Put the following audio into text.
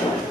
Thank you.